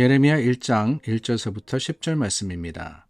예레미야 1장 1절서부터 10절 말씀입니다.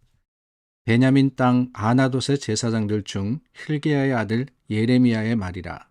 베냐민 땅 아나돗의 제사장들 중 힐기야의 아들 예레미야의 말이라.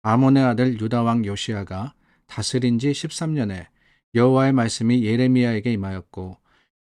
아몬의 아들 유다 왕 요시아가 다스린 지 13년에 여호와의 말씀이 예레미야에게 임하였고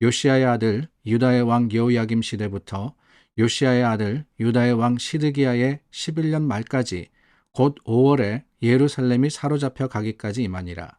요시아의 아들 유다의 왕 여호야김 시대부터 요시아의 아들 유다의 왕 시드기야의 11년 말까지 곧 5월에 예루살렘이 사로잡혀 가기까지 임하니라.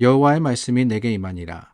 여호와의 말씀이 내게 임하니라.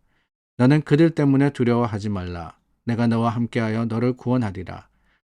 너는 그들 때문에 두려워하지 말라. 내가 너와 함께하여 너를 구원하리라.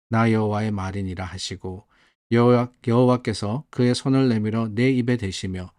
나 여호와의 말이니라 하시고 여호와, 여호와께서 그의 손을 내밀어 내 입에 대시며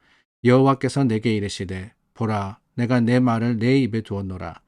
여호와께서 내게 이르시되 보라 내가 내 말을 내 입에 두었노라.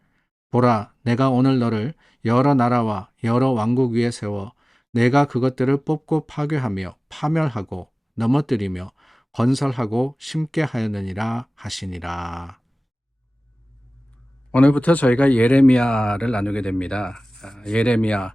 보라 내가 오늘 너를 여러 나라와 여러 왕국 위에 세워 내가 그것들을 뽑고 파괴하며 파멸하고 넘어뜨리며 건설하고 심게 하였느니라 하시니라. 오늘부터 저희가 예레미야를 나누게 됩니다. 아, 예레미야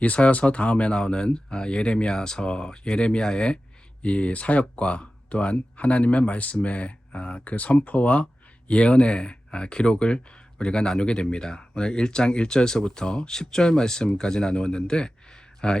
이사야서 다음에 나오는 아, 예레미야서 예레미야의 이 사역과 또한 하나님의 말씀의 아, 그 선포와 예언의 기록을 우리가 나누게 됩니다. 오늘 1장 1절에서부터 10절 말씀까지 나누었는데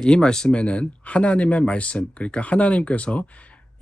이 말씀에는 하나님의 말씀 그러니까 하나님께서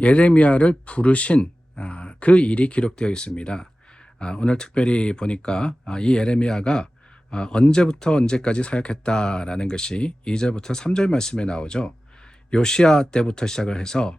예레미야를 부르신 그 일이 기록되어 있습니다. 오늘 특별히 보니까 이 예레미야가 언제부터 언제까지 사역했다라는 것이 2절부터 3절 말씀에 나오죠. 요시아 때부터 시작을 해서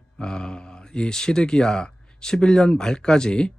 이 시드기야 11년 말까지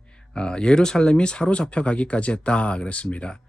예루살렘이 사로잡혀 가기까지 했다 그랬습니다.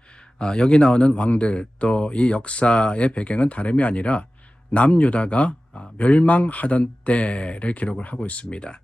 여기 나오는 왕들 또 이 역사의 배경은 다름이 아니라 남유다가 멸망하던 때를 기록을 하고 있습니다.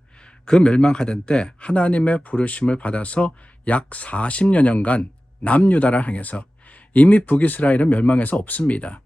그 멸망하던 때 하나님의 부르심을 받아서 약 40여년간 남유다를 향해서 이미 북이스라엘은 멸망해서 없습니다.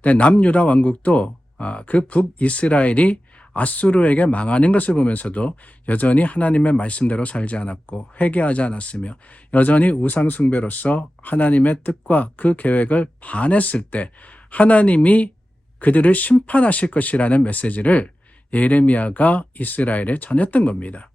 근데 남유다 왕국도 그 북이스라엘이 아수르에게 망하는 것을 보면서도 여전히 하나님의 말씀대로 살지 않았고 회개하지 않았으며 여전히 우상 숭배로서 하나님의 뜻과 그 계획을 반했을 때 하나님이 그들을 심판하실 것이라는 메시지를 예레미야가 이스라엘에 전했던 겁니다.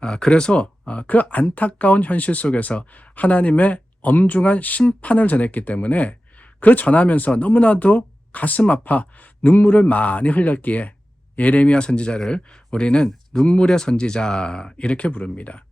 아, 그래서 아, 그 안타까운 현실 속에서 하나님의 엄중한 심판을 전했기 때문에 그 전하면서 너무나도 가슴 아파 눈물을 많이 흘렸기에 예레미야 선지자를 우리는 눈물의 선지자 이렇게 부릅니다.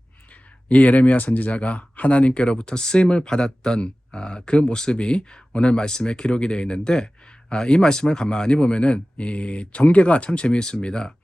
이 예레미야 선지자가 하나님께로부터 쓰임을 받았던 아, 그 모습이 오늘 말씀에 기록이 되어 있는데 아, 이 말씀을 가만히 보면은 이 전개가 참 재미있습니다.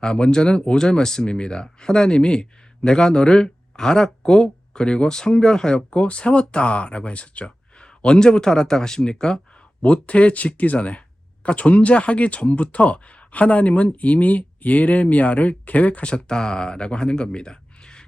아, 먼저는 5절 말씀입니다. 하나님이 내가 너를 알았고 그리고 성별하였고 세웠다라고 했었죠. 언제부터 알았다 하십니까? 모태 짓기 전에, 그러니까 존재하기 전부터 하나님은 이미 예레미야를 계획하셨다라고 하는 겁니다.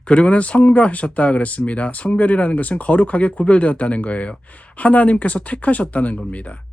그리고는 성별하셨다 그랬습니다. 성별이라는 것은 거룩하게 구별되었다는 거예요. 하나님께서 택하셨다는 겁니다.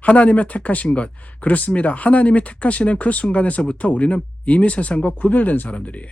하나님의 택하신 것. 그렇습니다. 하나님이 택하시는 그 순간에서부터 우리는 이미 세상과 구별된 사람들이에요.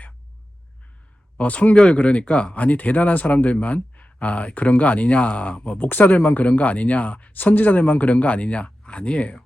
어, 성별 그러니까 아니 대단한 사람들만 아, 그런 거 아니냐, 뭐 목사들만 그런 거 아니냐, 선지자들만 그런 거 아니냐 아니에요.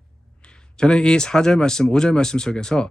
저는 이 4절 말씀, 5절 말씀 속에서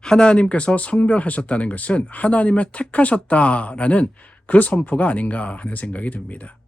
하나님께서 성별하셨다는 것은 하나님의 택하셨다라는 그 선포가 아닌가 하는 생각이 듭니다.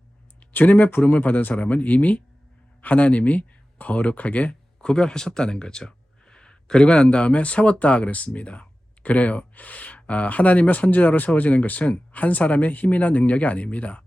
주님의 부름을 받은 사람은 이미 하나님이 거룩하게 구별하셨다는 거죠. 그리고 난 다음에 세웠다 그랬습니다. 그래요. 아, 하나님의 선지자로 세워지는 것은 한 사람의 힘이나 능력이 아닙니다.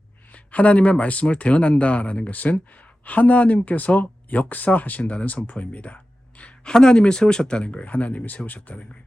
하나님의 말씀을 대언한다라는 것은 하나님께서 역사하신다는 선포입니다. 하나님이 세우셨다는 거예요. 하나님이 세우셨다는 거예요.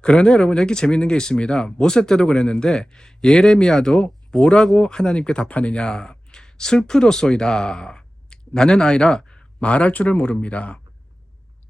그런데 여러분 여기 재밌는 게 있습니다. 모세 때도 그랬는데 예레미야도 뭐라고 하나님께 답하느냐? 슬프도소이다. 나는 아이라 말할 줄을 모릅니다.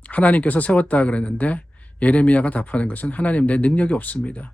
하나님께서 세웠다 그랬는데 예레미야가 답하는 것은 하나님 내 능력이 없습니다.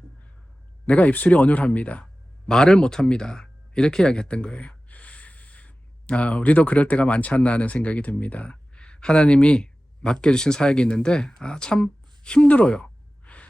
내가 입술이 어눌합니다. 말을 못합니다. 이렇게 이야기했던 거예요. 아, 우리도 그럴 때가 많지 않나 하는 생각이 듭니다. 하나님이 맡겨주신 사역이 있는데 아, 참 힘들어요.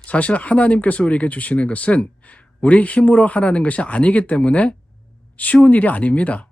사실 하나님께서 우리에게 주시는 것은 우리 힘으로 하라는 것이 아니기 때문에 쉬운 일이 아닙니다.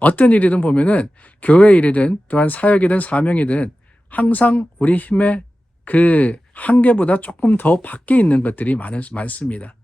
어떤 일이든 보면은 교회 일이든 또한 사역이든 사명이든 항상 우리 힘의 그 한계보다 조금 더 밖에 있는 것들이 많, 많습니다.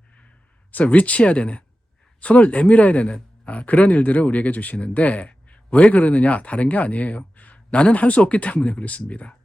그래서 리치해야 되는, 손을 내밀어야 되는 아, 그런 일들을 우리에게 주시는데 왜 그러느냐? 다른 게 아니에요. 나는 할 수 없기 때문에 그렇습니다.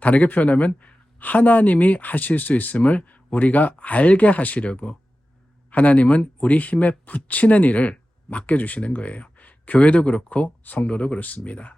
다르게 표현하면 하나님이 하실 수 있음을 우리가 알게 하시려고 하나님은 우리 힘에 붙이는 일을 맡겨주시는 거예요. 교회도 그렇고 성도도 그렇습니다.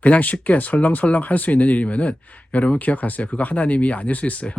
그냥 쉽게 설렁설렁 할 수 있는 일이면은 여러분 기억하세요. 그거 하나님이 아닐 수 있어요.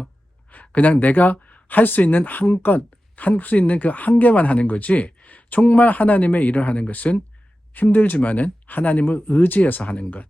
그냥 내가 할 수 있는 한 것, 할수 있는 그 한 개만 하는 거지 정말 하나님의 일을 하는 것은 힘들지만은 하나님을 의지해서 하는 것.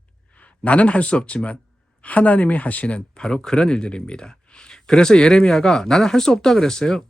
나는 할 수 없지만 하나님이 하시는 바로 그런 일들입니다. 그래서 예레미야가 나는 할 수 없다 그랬어요.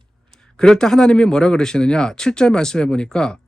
그럴 때 하나님이 뭐라 그러시느냐? 7절 말씀해 보니까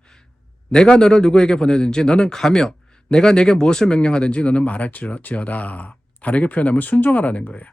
내가 너를 누구에게 보내든지 너는 가며 내가 내게 무엇을 명령하든지 너는 말할지어다. 다르게 표현하면 순종하라는 거예요.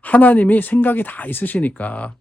하나님이 생각이 다 있으시니까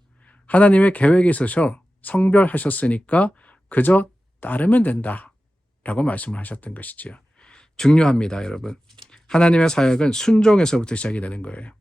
하나님의 계획이 있으셔 성별하셨으니까 그저 따르면 된다. 라고 말씀을 하셨던 것이지요. 중요합니다, 여러분. 하나님의 사역은 순종에서부터 시작이 되는 거예요.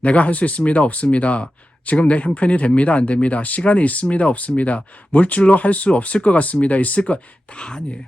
내가 할 수 있습니다, 없습니다. 지금 내 형편이 됩니다, 안 됩니다. 시간이 있습니다, 없습니다. 물질로 할 수 없을 것 같습니다, 있을 것, 다 아니에요.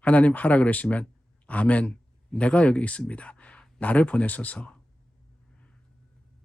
하나님 하라 그러시면, 아멘. 내가 여기 있습니다. 나를 보내소서.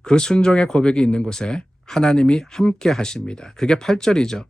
그 순종의 고백이 있는 곳에 하나님이 함께 하십니다. 그게 8절이죠.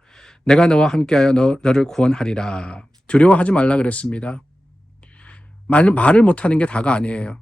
내가 너와 함께하여 너, 너를 구원하리라. 두려워하지 말라 그랬습니다. 말, 말을 못하는 게 다가 아니에요.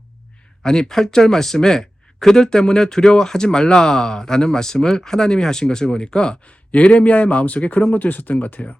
아니, 8절 말씀에 그들 때문에 두려워하지 말라라는 말씀을 하나님이 하신 것을 보니까 예레미야의 마음속에 그런 것도 있었던 것 같아요.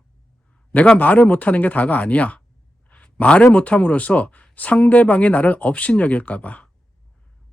내가 말을 못하는 게 다가 아니야. 말을 못함으로써 상대방이 나를 업신여길까봐,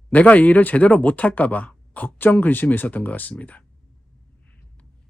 내가 이 일을 제대로 못할까봐 걱정, 근심이 있었던 것 같습니다.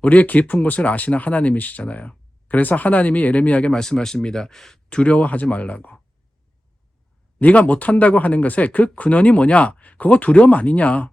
우리의 깊은 곳을 아시는 하나님이시잖아요. 그래서 하나님이 예레미야에게 말씀하십니다. 두려워하지 말라고. 네가 못한다고 하는 것에 그 근원이 뭐냐? 그거 두려움 아니냐?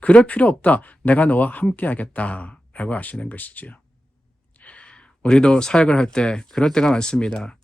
그럴 필요 없다. 내가 너와 함께 하겠다. 라고 하시는 것이지요. 우리도 사역을 할 때 그럴 때가 많습니다.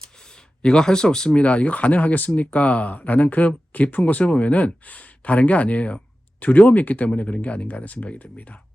이거 할 수 없습니다. 이거 가능하겠습니까? 라는 그 깊은 곳을 보면은 다른 게 아니에요. 두려움이 있기 때문에 그런 게 아닌가 하는 생각이 듭니다.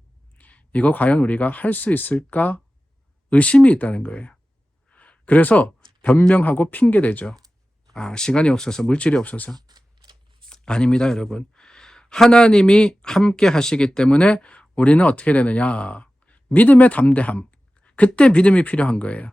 이거 과연 우리가 할 수 있을까? 의심이 있다는 거예요. 그래서 변명하고 핑계대죠. 아, 시간이 없어서, 물질이 없어서. 아닙니다, 여러분. 하나님이 함께 하시기 때문에 우리는 어떻게 되느냐. 믿음의 담대함. 그때 믿음이 필요한 거예요.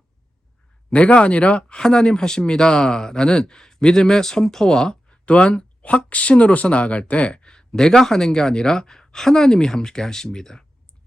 내가 아니라 하나님 하십니다. 라는 믿음의 선포와 또한 확신으로서 나아갈 때 내가 하는 게 아니라 하나님이 함께 하십니다.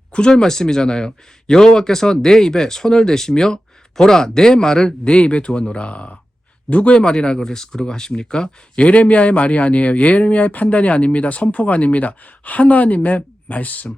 구절 말씀이잖아요. 여호와께서 내 입에 손을 대시며 보라 내 말을 내 입에 두어 놓으라. 누구의 말이라 그래서 그러고 하십니까? 예레미야의 말이 아니에요. 예레미야의 판단이 아닙니다. 선포가 아닙니다. 하나님의 말씀.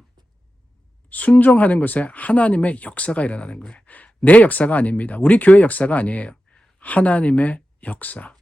순종하는 것에 하나님의 역사가 일어나는 거예요. 내 역사가 아닙니다. 우리 교회 역사가 아니에요. 하나님의 역사.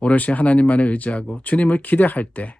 오롯이 하나님만을 의지하고 주님을 기대할 때,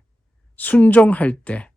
순종할 때,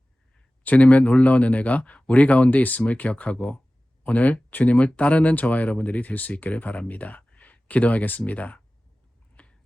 주님의 놀라운 은혜가 우리 가운데 있음을 기억하고 오늘 주님을 따르는 저와 여러분들이 될 수 있기를 바랍니다. 기도하겠습니다.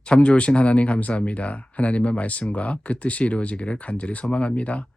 참 좋으신 하나님 감사합니다. 하나님의 말씀과 그 뜻이 이루어지기를 간절히 소망합니다.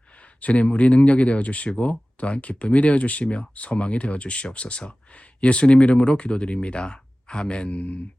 주님, 우리 능력이 되어 주시고 또한 기쁨이 되어 주시며 소망이 되어 주시옵소서. 예수님 이름으로 기도드립니다. 아멘.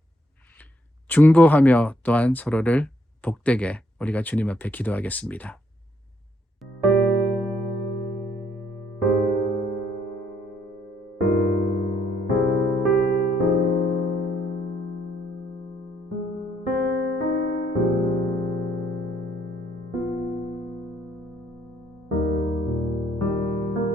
중보하며 또한 서로를 복되게 우리가 주님 앞에 기도하겠습니다.